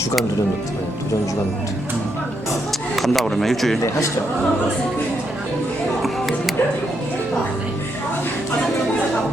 주간 도전 노트 도전 주간 노트 간다 그러면 일주일. 네 하시죠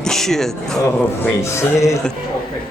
쉣. 오이씨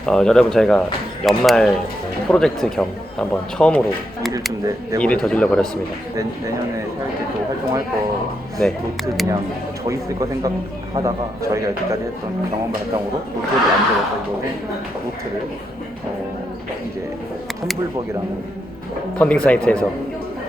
어, 여러분 저희가 연말 프로젝트 겸 한번 처음으로 일을 좀 내, 내고 일을 저질러 버렸습니다 내, 내년에 또 활동할 거 네. 노트 그냥 저 있을 거 생각하다가 저희가 여태까지 했던 경험을 바탕으로 노트를 만들어서 이거 노트를 어, 이제 텀블벅이라는 펀딩 사이트에서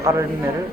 판매를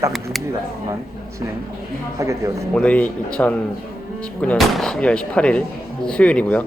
딱 6일간 진행하게 되었습니다. 오늘이 2019년 12월 18일 수요일이고요.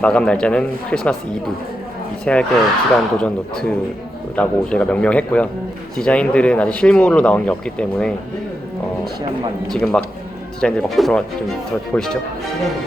마감 날짜는 크리스마스 이브. 이 새알개 주간 도전 노트라고 저희가 명명했고요. 디자인들은 아직 실물로 나온 게 없기 때문에 어, 지금 막 디자인들 막 들어와 좀 들어 보이시죠?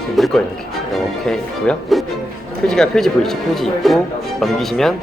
지금 늘 거예요 이렇게 이렇게 있고요. 표지가 표지 보이시죠? 표지 있고 넘기시면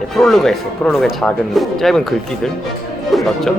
네, 프롤로그가 있어요. 프롤로그에 작은 짧은 글귀들 넣었죠?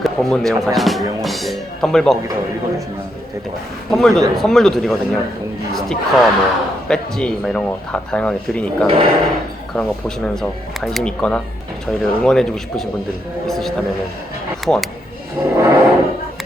그 본문 내용 사실 다양한 내용을 이제 텀블벅 거기서 읽어주시면 될 것 같아요. 선물도 선물도 드리거든요. 이런 스티커, 뭐 배지, 막 이런 거 다 다양하게 드리니까 그런 거 보시면서 관심 있거나 저희를 응원해주고 싶으신 분들 있으시다면은 후원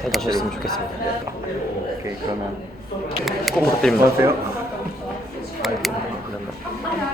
해주셨으면 좋겠습니다. 오케이 그러면 꼭 부탁드립니다. 안녕하세요. Hello.